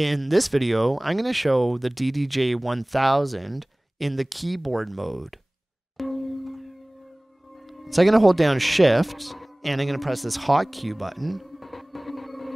In this video, I'm going to show the DDJ 1000 in the keyboard mode. So I'm going to hold down shift and I'm going to press this hot cue button.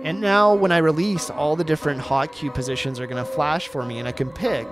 And now when I release, all the different hot cue positions are going to flash for me and I can pick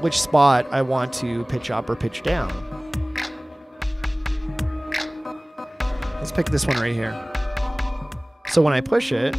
which spot I want to pitch up or pitch down. Let's pick this one right here. So when I push it,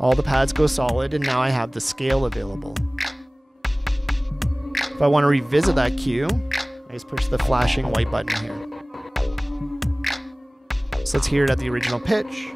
all the pads go solid and now I have the scale available. If I want to revisit that cue, I just push the flashing white button here. So let's hear it at the original pitch.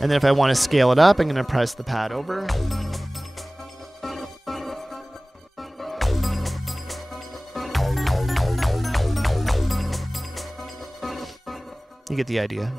And then if I want to scale it up, I'm going to press the pad over. You get the idea.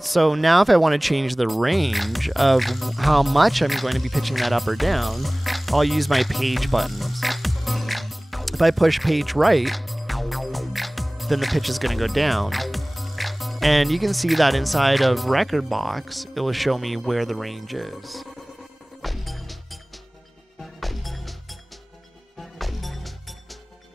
So now if I want to change the range of how much I'm going to be pitching that up or down, I'll use my page buttons. If I push page right, then the pitch is going to go down. And you can see that inside of Rekordbox, it will show me where the range is.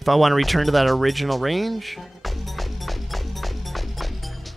If I want to return to that original range,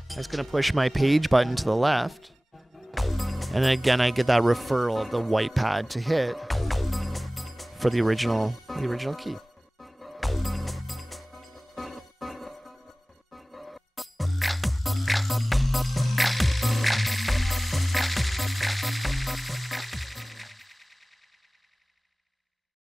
I'm just going to push my page button to the left. And then again, I get that referral of the white pad to hit for the original the original key.